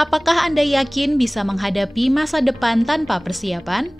Apakah Anda yakin bisa menghadapi masa depan tanpa persiapan?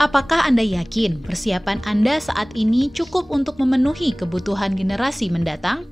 Apakah Anda yakin persiapan Anda saat ini cukup untuk memenuhi kebutuhan generasi mendatang?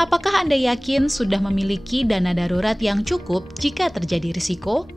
Apakah Anda yakin sudah memiliki dana darurat yang cukup jika terjadi risiko?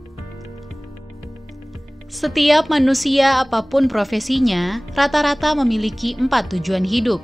Setiap manusia, apa pun profesinya, rata-rata memiliki empat tujuan hidup,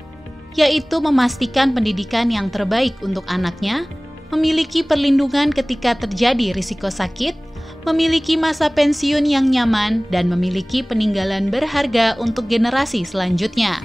yaitu memastikan pendidikan yang terbaik untuk anaknya, memiliki perlindungan ketika terjadi risiko sakit, memiliki masa pensiun yang nyaman, dan memiliki peninggalan berharga untuk generasi selanjutnya.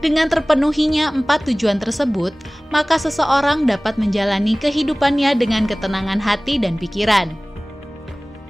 Dengan terpenuhinya empat tujuan tersebut, maka seseorang dapat menjalani kehidupannya dengan ketenangan hati dan pikiran.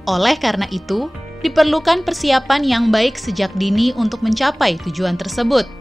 Oleh karena itu, diperlukan persiapan yang baik sejak dini untuk mencapai tujuan tersebut.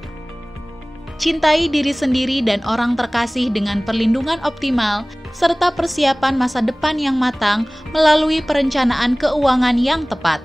Cintai diri sendiri dan orang terkasih dengan perlindungan optimal serta persiapan masa depan yang matang melalui perencanaan keuangan yang tepat.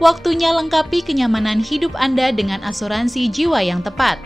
Waktunya lengkapi kenyamanan hidup Anda dengan asuransi jiwa yang tepat.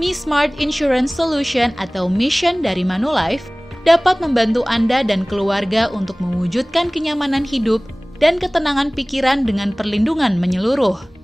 Mi Smart Insurance Solution atau Mission dari Manulife dapat membantu Anda dan keluarga untuk mewujudkan kenyamanan hidup dan ketenangan pikiran dengan perlindungan menyeluruh.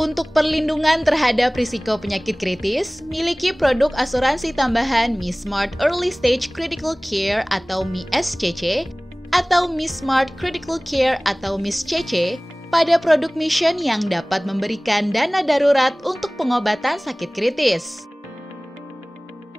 Untuk perlindungan terhadap risiko penyakit kritis, miliki produk asuransi tambahan Mi Smart Early Stage Critical Care atau Mi SCC atau Mi Smart Critical Care atau MIS-CC pada produk mission yang dapat memberikan dana darurat untuk pengobatan sakit kritis.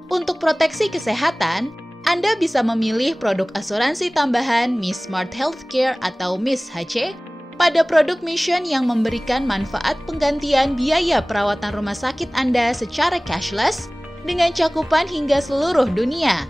Untuk proteksi kesehatan, Anda bisa memilih produk asuransi tambahan Mi Smart Healthcare atau MIS-HC pada produk Mission yang memberikan manfaat penggantian biaya perawatan rumah sakit Anda secara cashless dengan cakupan hingga seluruh dunia.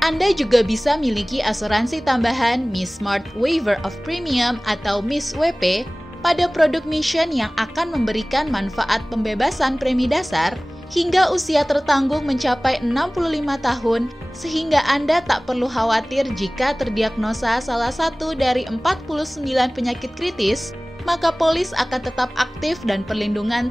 Anda juga bisa miliki asuransi tambahan Miss Smart Waiver of Premium atau Miss WP pada produk Mission yang akan memberikan manfaat pembebasan premi dasar hingga usia tertanggung mencapai 65 tahun sehingga Anda tak perlu khawatir jika terdiagnosa salah satu dari 49 penyakit kritis, maka polis akan tetap aktif dan perlindungan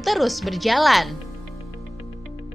terus berjalan.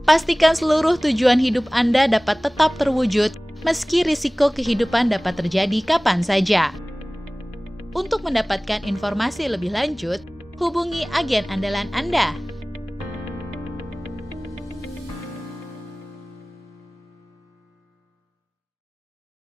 Pastikan seluruh tujuan hidup Anda dapat tetap terwujud meski risiko kehidupan dapat terjadi kapan saja. Untuk mendapatkan informasi lebih lanjut, hubungi agen andalan Anda